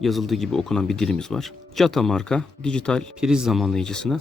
yazıldığı gibi okunan bir dilimiz var. Jata marka dijital priz zamanlayıcısını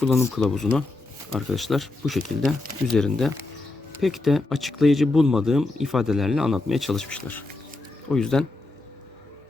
kullanım kılavuzunu arkadaşlar bu şekilde üzerinde pek de açıklayıcı bulmadığım ifadelerle anlatmaya çalışmışlar. O yüzden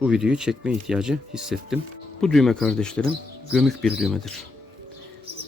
bu videoyu çekme ihtiyacı hissettim. Bu düğme kardeşlerim gömük bir düğmedir.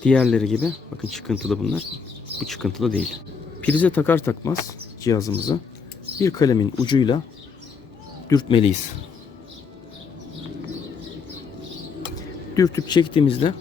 Diğerleri gibi bakın çıkıntılı bunlar. Bu çıkıntılı değil. Prize takar takmaz cihazımızı bir kalemin ucuyla dürtmeliyiz. Dürtüp çektiğimizde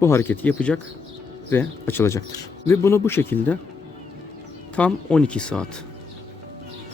bu hareketi yapacak ve açılacaktır. Ve bunu bu şekilde tam 12 saat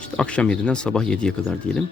işte akşam 7'den sabah 7'ye kadar diyelim.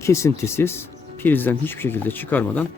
Kesintisiz prizden hiçbir şekilde çıkarmadan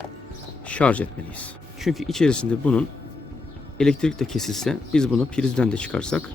şarj etmeliyiz. Çünkü içerisinde bunun elektrik de kesilse biz bunu prizden de çıkarsak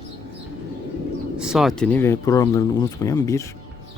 saatini ve programlarını unutmayan bir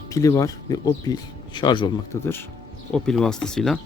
pili var ve o pil şarj olmaktadır. O pil vasıtasıyla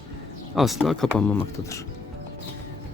asla kapanmamaktadır.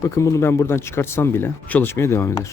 Bakın bunu ben buradan çıkartsam bile çalışmaya devam eder.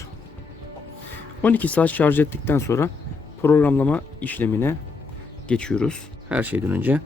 12 saat şarj ettikten sonra programlama işlemine geçiyoruz. Her şeyden önce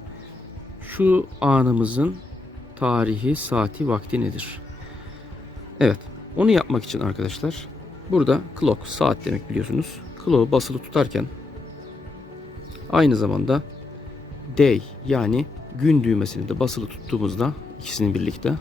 şu anımızın tarihi, saati, vakti nedir? Evet, onu yapmak için arkadaşlar burada clock saat demek biliyorsunuz. Clock'u basılı tutarken aynı zamanda day yani gün düğmesini de basılı tuttuğumuzda ikisini birlikte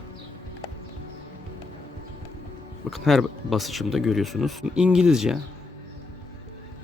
bakın her basışımda görüyorsunuz. İngilizce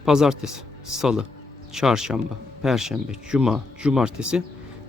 pazartesi, salı, çarşamba, perşembe, cuma, cumartesi,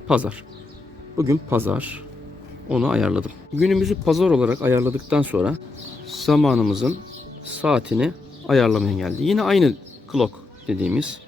pazar. Bugün pazar. Onu ayarladım. Günümüzü pazar olarak ayarladıktan sonra zamanımızın saatini ayarlamaya geldi. Yine aynı clock dediğimiz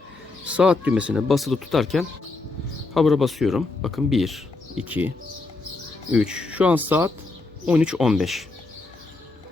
saat düğmesine basılı tutarken habura basıyorum. Bakın 1, 2, 3. Şu an saat 13.15.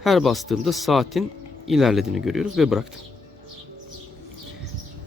Her bastığımda saatin ilerlediğini görüyoruz ve bıraktım.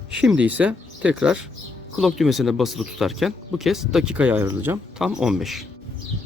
Şimdi ise tekrar clock düğmesine basılı tutarken bu kez dakikaya ayarlayacağım. Tam 15.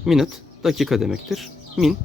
Minute dakika demektir. Min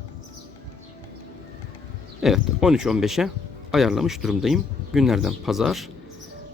Evet 13.15'e ayarlamış durumdayım. Günlerden pazar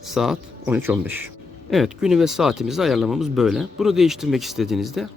saat 13.15. Evet günü ve saatimizi ayarlamamız böyle. Bunu değiştirmek istediğinizde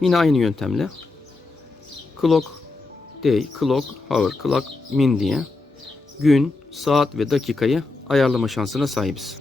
yine aynı yöntemle clock day, clock hour, clock min diye gün, saat ve dakikayı ayarlama şansına sahibiz.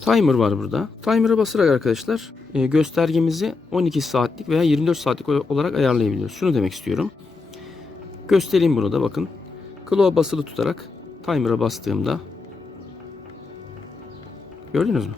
Timer var burada. Timer'a basarak arkadaşlar e, göstergemizi 12 saatlik veya 24 saatlik olarak ayarlayabiliyoruz. Şunu demek istiyorum. Göstereyim bunu da bakın. Clock'a basılı tutarak timer'a bastığımda gördünüz mü?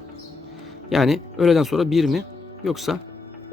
Yani öğleden sonra 1 mi yoksa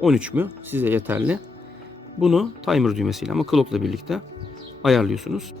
13 mü size yeterli. Bunu timer düğmesiyle ama clock'la birlikte ayarlıyorsunuz.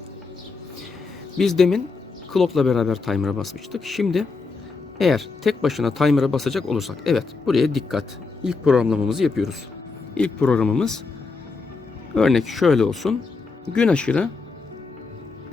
Biz demin clock'la beraber timer'a basmıştık. Şimdi eğer tek başına timer'a basacak olursak evet buraya dikkat. İlk programlamamızı yapıyoruz. İlk programımız örnek şöyle olsun. Gün aşırı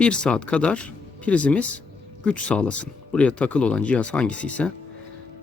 1 saat kadar prizimiz güç sağlasın. Buraya takılı olan cihaz hangisi ise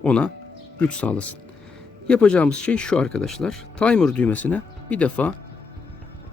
ona güç sağlasın. Yapacağımız şey şu arkadaşlar. Timer düğmesine bir defa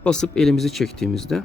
basıp elimizi çektiğimizde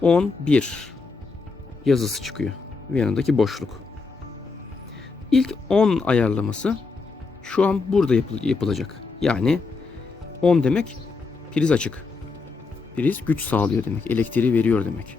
11 yazısı çıkıyor. Ve yanındaki boşluk. İlk 10 ayarlaması şu an burada yapıl- yapılacak. Yani 10 demek priz açık. Priz güç sağlıyor demek. Elektriği veriyor demek.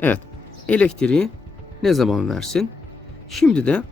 Evet. Elektriği ne zaman versin? Şimdi de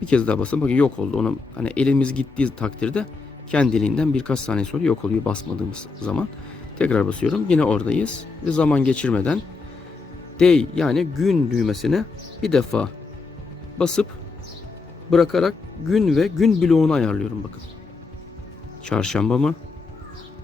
bir kez daha basın. Bakın yok oldu. Ona hani elimiz gittiği takdirde kendiliğinden birkaç saniye sonra yok oluyor basmadığımız zaman. Tekrar basıyorum. Yine oradayız. Ve zaman geçirmeden day yani gün düğmesine bir defa basıp bırakarak gün ve gün bloğunu ayarlıyorum bakın. Çarşamba mı?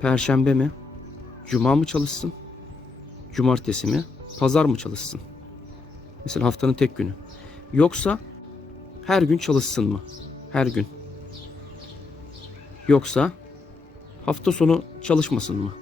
Perşembe mi? Cuma mı çalışsın? Cumartesi mi? Pazar mı çalışsın? Mesela haftanın tek günü. Yoksa her gün çalışsın mı? Her gün. Yoksa hafta sonu çalışmasın mı?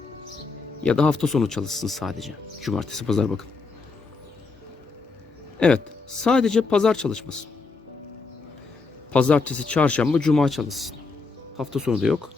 Ya da hafta sonu çalışsın sadece. Cumartesi, pazar bakın. Evet, sadece pazar çalışmasın. Pazartesi, çarşamba, cuma çalışsın. Hafta sonu da yok.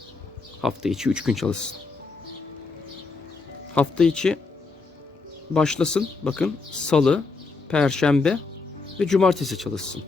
Hafta içi 3 gün çalışsın. Hafta içi başlasın. Bakın salı, perşembe ve cumartesi çalışsın.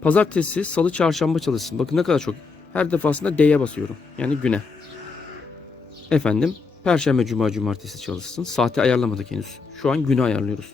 Pazartesi, salı, çarşamba çalışsın. Bakın ne kadar çok. Her defasında D'ye basıyorum. Yani güne. Efendim, perşembe, cuma, cumartesi çalışsın. Saati ayarlamadık henüz. Şu an günü ayarlıyoruz.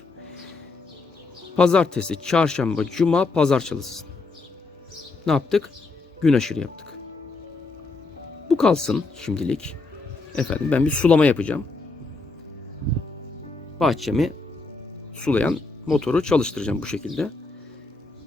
Pazartesi, çarşamba, cuma, pazar çalışsın. Ne yaptık? Gün aşırı yaptık. Bu kalsın şimdilik. Efendim ben bir sulama yapacağım. Bahçemi sulayan motoru çalıştıracağım bu şekilde.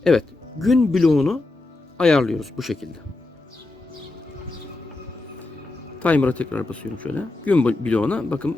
Evet, gün bloğunu ayarlıyoruz bu şekilde. Timer'a tekrar basıyorum şöyle. Gün bloğuna bakın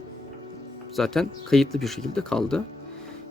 zaten kayıtlı bir şekilde kaldı.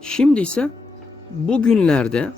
Şimdi ise bu günlerde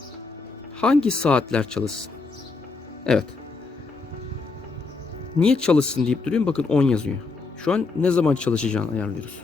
hangi saatler çalışsın? Evet. Niye çalışsın deyip duruyorum. Bakın 10 yazıyor. Şu an ne zaman çalışacağını ayarlıyoruz.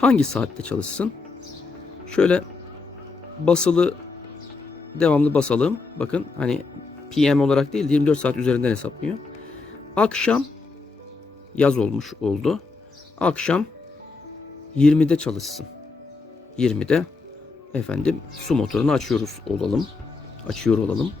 Hangi saatte çalışsın? Şöyle basılı devamlı basalım. Bakın hani PM olarak değil 24 saat üzerinden hesaplıyor. Akşam yaz olmuş oldu. Akşam 20'de çalışsın. 20'de efendim su motorunu açıyoruz olalım. Açıyor olalım.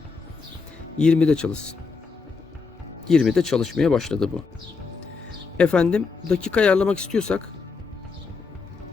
20'de çalışsın. 20'de çalışmaya başladı bu. Efendim dakika ayarlamak istiyorsak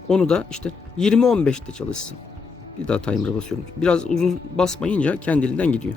onu da işte 20-15'te çalışsın. Bir daha timer'a basıyorum. Biraz uzun basmayınca kendiliğinden gidiyor.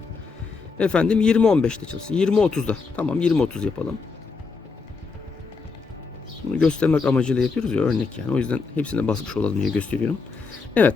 Efendim 20-15'te çalışsın. 20-30'da. Tamam 20-30 yapalım. Bunu göstermek amacıyla yapıyoruz ya örnek yani. O yüzden hepsine basmış olalım diye gösteriyorum. Evet.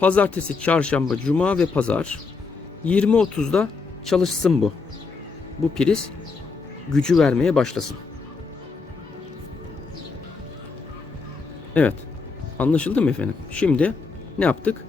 Pazartesi, çarşamba, cuma ve pazar 20-30'da çalışsın bu. Bu priz gücü vermeye başlasın. Evet. Anlaşıldı mı efendim? Şimdi ne yaptık?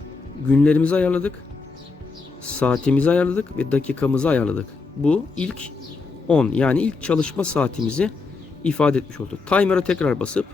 Günlerimizi ayarladık. Saatimizi ayarladık ve dakikamızı ayarladık. Bu ilk 10 yani ilk çalışma saatimizi ifade etmiş oldu. Timer'a tekrar basıp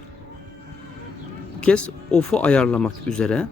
bu kez off'u ayarlamak üzere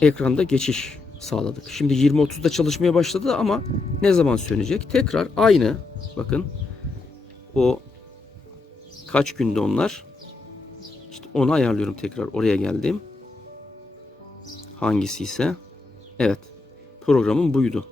ekranda geçiş sağladık. Şimdi 20.30'da çalışmaya başladı ama ne zaman sönecek? Tekrar aynı bakın o kaç günde onlar? Onu ayarlıyorum tekrar oraya geldim. Hangisi ise evet programım buydu.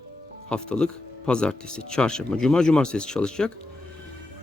Haftalık pazartesi, çarşamba, cuma, cumartesi çalışacak.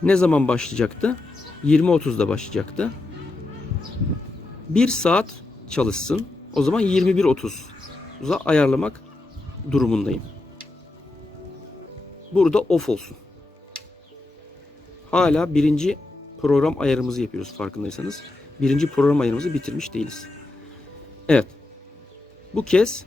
Ne zaman başlayacaktı? 20.30'da başlayacaktı. 1 saat çalışsın. O zaman 21.30'a ayarlamak durumundayım. Burada off olsun. Hala birinci program ayarımızı yapıyoruz farkındaysanız. Birinci program ayarımızı bitirmiş değiliz. Evet. Bu kez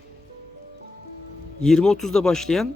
20.30'da başlayan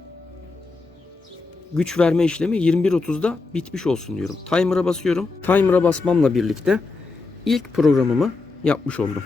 güç verme işlemi 21.30'da bitmiş olsun diyorum. Timer'a basıyorum. Timer'a basmamla birlikte ilk programımı yapmış oldum.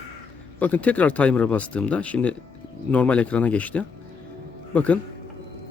Bakın tekrar timer'a bastığımda şimdi normal ekrana geçti. Bakın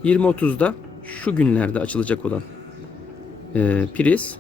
20.30'da şu günlerde açılacak olan e, priz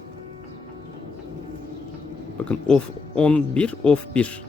bakın off 11 off 1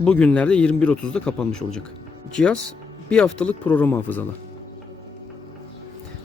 bu günlerde 21.30'da kapanmış olacak. Cihaz bir haftalık program hafızalı.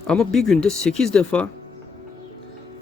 Ama bir günde 8 defa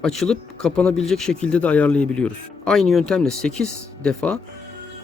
açılıp kapanabilecek şekilde de ayarlayabiliyoruz. Aynı yöntemle 8 defa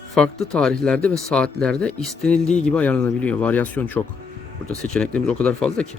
farklı tarihlerde ve saatlerde istenildiği gibi ayarlanabiliyor. Varyasyon çok. Burada seçeneklerimiz o kadar fazla ki.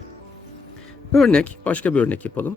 Örnek, başka bir örnek yapalım.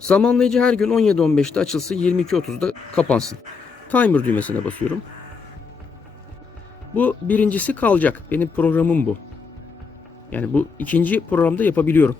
Zamanlayıcı her gün 17.15'te açılsın, 22.30'da kapansın. Timer düğmesine basıyorum. Bu birincisi kalacak. Benim programım bu. Yani bu ikinci programda yapabiliyorum.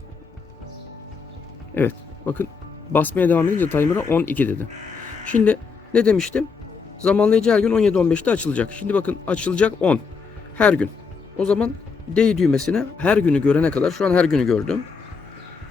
Evet. Bakın basmaya devam edince timer'a 12 dedi. Şimdi ne demiştim? Zamanlayıcı her gün 17.15'te açılacak. Şimdi bakın açılacak 10. Her gün. O zaman D düğmesine her günü görene kadar şu an her günü gördüm.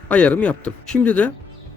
Ayarımı yaptım. Şimdi de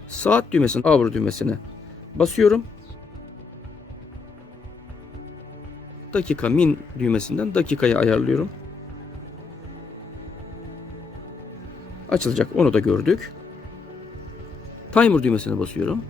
saat düğmesine, hour düğmesine basıyorum. Dakika min düğmesinden dakikayı ayarlıyorum. Açılacak. Onu da gördük. Timer düğmesine basıyorum.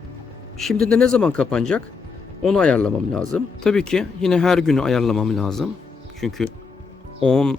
Şimdi de ne zaman kapanacak? Onu ayarlamam lazım. Tabii ki yine her günü ayarlamam lazım. Çünkü 10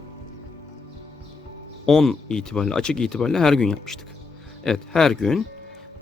10 itibariyle açık itibariyle her gün yapmıştık. Evet her gün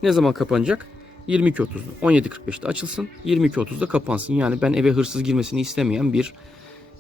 ne zaman kapanacak? 22.30'da. 17.45'te açılsın. 22.30'da kapansın. Yani ben eve hırsız girmesini istemeyen bir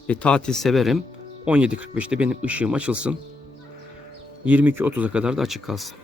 e, tatil severim. 17.45'te benim ışığım açılsın. 22.30'a kadar da açık kalsın.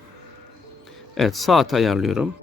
Evet saat ayarlıyorum.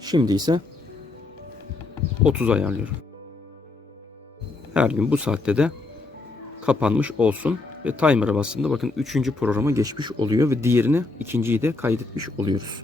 Şimdi ise 30 ayarlıyorum. Her gün bu saatte de kapanmış olsun ve timer'a bastığımda bakın 3. programa geçmiş oluyor ve diğerini ikinciyi de kaydetmiş oluyoruz.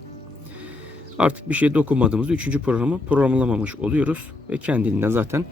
Artık bir şey dokunmadığımızda 3. programı programlamamış oluyoruz ve kendiliğinden zaten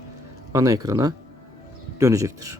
ana ekrana dönecektir.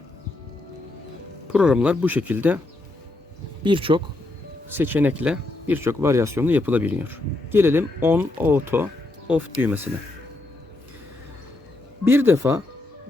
Programlar bu şekilde birçok seçenekle birçok varyasyonla yapılabiliyor. Gelelim on auto off düğmesine. Bir defa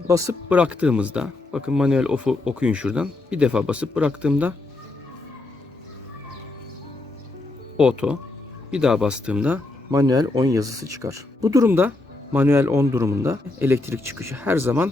basıp bıraktığımızda bakın manuel off'u okuyun şuradan. Bir defa basıp bıraktığımda auto bir daha bastığımda manuel on yazısı çıkar. Bu durumda manuel on durumunda elektrik çıkışı her zaman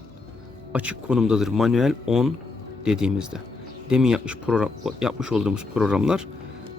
açık konumdadır. Manuel on dediğimizde. Demin yapmış program yapmış olduğumuz programlar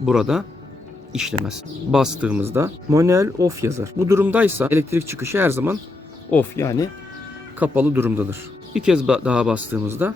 burada işlemez. Bastığımızda manuel off yazar. Bu durumdaysa elektrik çıkışı her zaman off yani kapalı durumdadır. Bir kez daha bastığımızda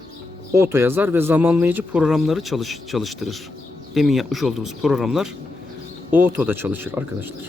auto yazar ve zamanlayıcı programları çalış çalıştırır. Demin yapmış olduğumuz programlar auto'da çalışır arkadaşlar.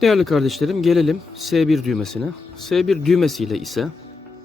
Değerli kardeşlerim gelelim S1 düğmesine. S1 düğmesiyle ise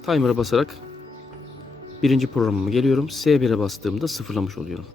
timer'a basarak birinci programıma geliyorum. S1'e bastığımda sıfırlamış oluyorum.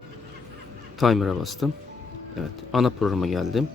Timer'a bastım. Evet ana programa geldim.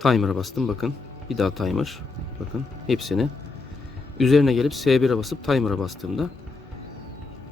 Timer'a bastım bakın. Bir daha timer. Bakın hepsini. Üzerine gelip S1'e basıp timer'a bastığımda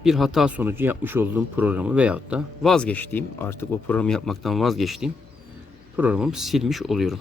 bir hata sonucu yapmış olduğum programı veyahut da vazgeçtiğim artık o programı yapmaktan vazgeçtiğim programımı silmiş oluyorum.